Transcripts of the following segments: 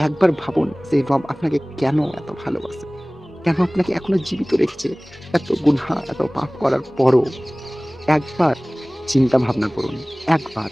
একবার ভাবুন যে রব আপনাকে কেন এত ভালোবাসে? কেন আপনাকে এখনও জীবিত রেখেছে? এত গুনহা, এত পাপ করার পরও একবার চিন্তা ভাবনা করুন, একবার।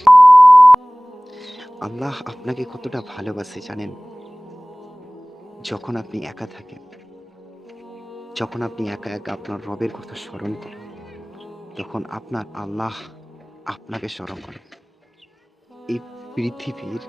আল্লাহ আপনাকে কতটা ভালোবাসে জানেন? যখন আপনি একা থাকেন, যখন আপনি একা একা আপনার রবের কথা স্মরণ করেন, তখন আপনার আল্লাহ আপনাকে স্মরণ করেন। এই পৃথিবীর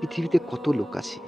পৃথিবীতে কত লোক আছে?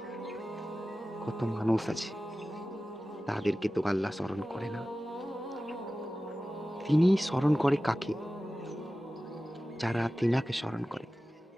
কত মানুষ আছে? তাদেরকে তো আল্লাহ স্মরণ করে না। তিনি স্মরণ করে কাকে? যারা তিনাকে স্মরণ করে,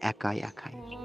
একাই একাই।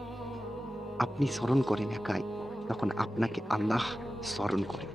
আপনি স্মরণ করেন একাই, তখন আপনাকে আল্লাহ স্মরণ করে।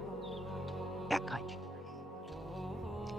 একাই।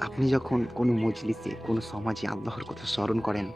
আপনি যখন কোনো মজলিসে, কোনো সমাজে আল্লাহর কথা স্মরণ করেন,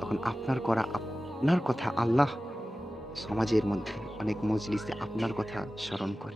তখন আপনার করা, আপনার কথা আল্লাহ সমাজের মধ্যে অনেক মজলিসে আপনার কথা স্মরণ করে।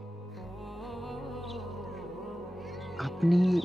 আপনি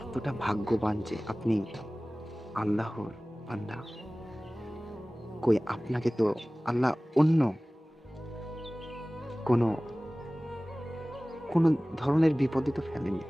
এতটা ভাগ্যবান যে আপনি আল্লাহর বান্দা। কই আপনাকে তো আল্লাহ অন্য কোনো কোনো ধরনের বিপদে তো ফেলেনি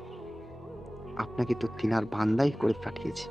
আপনাকে তো তিনার বান্দাই করে পাঠিয়েছে।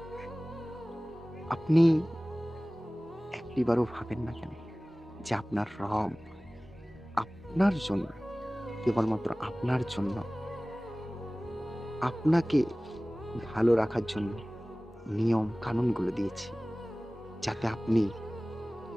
আপনি একটিবারও ভাবেন না কেন? যে আপনার রব আপনার জন্য, কেবলমাত্র আপনার জন্য, আপনাকে ভালো রাখার জন্য নিয়ম কানুনগুলো দিয়েছি, যাতে আপনি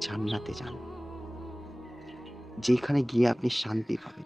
জান্নাতে যান। যেখানে গিয়ে আপনি শান্তি পাবেন।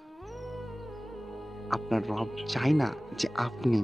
আপনার রব চাই না যে আপনি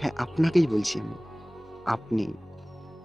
হ্যাঁ আপনাকেই বলছি আমি, আপনি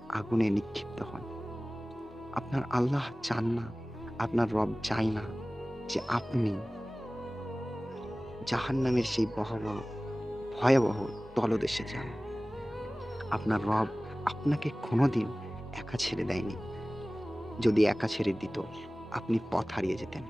আগুনে নিক্ষিপ্ত হন। আপনার আল্লাহ চান না আপনার রব চাই না যে আপনি জাহান নামের সেই বহবহ ভয়াবহ তলদেশে যান। আপনার রব আপনাকে কোনোদিন একা ছেড়ে দেয়নি। যদি একা ছেড়ে দিত, আপনি পথ হারিয়ে যেতেন।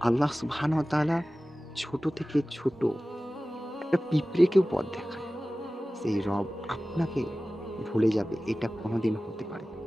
আল্লাহ সুবহান তাআলা ছোট থেকে ছোট একটা পিঁপড়েকেও পথ দেখায়। সেই রব আপনাকে ভুলে যাবে, এটা কোনোদিন হতে পারে।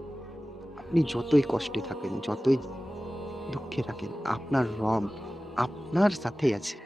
আপনি যতই কষ্টে থাকেন, যতই দুঃখে থাকেন, আপনার রব আপনার সাথেই আছে।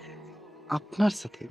আপনার সাথে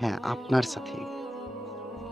হ্যাঁ আপনার সাথে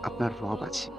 আপনার রব আছে।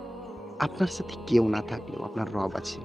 আপনার সাথে কেউ না থাকলেও আপনার রব আছে।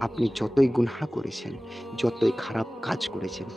আপনি যতই গুনহা করেছেন, যতই খারাপ কাজ করেছেন,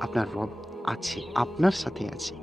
আপনার রব আছে, আপনার সাথে আছে।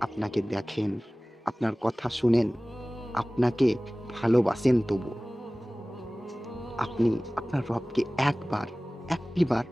আপনাকে দেখেন, আপনার কথা শুনেন, আপনাকে ভালোবাসেন তবু আপনি আপনার রবকে একবার, একটিবার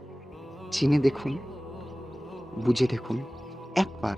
চিনে দেখুন, বুঝে দেখুন, একবার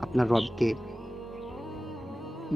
আপনার রবকে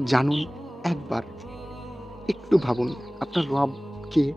জানুন, একবার একটু ভাবুন, আপনার রবকে,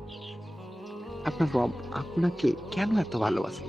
আপনার রব আপনাকে কেন এত ভালোবাসে?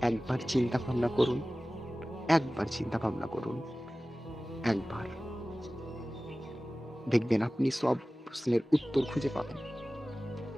একবার চিন্তা ভাবনা করুন, একবার চিন্তা ভাবনা করুন, একবার। দেখবেন আপনি সব প্রশ্নের উত্তর খুঁজে পাবেন।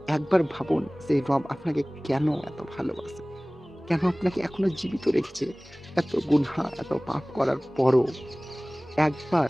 একবার ভাবুন যে রব আপনাকে কেন এত ভালোবাসে? কেন আপনাকে এখনও জীবিত রেখেছে? এত গুনহা, এত পাপ করার পরও একবার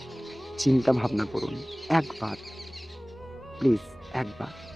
চিন্তা ভাবনা করুন, একবার। প্লিজ, একবার।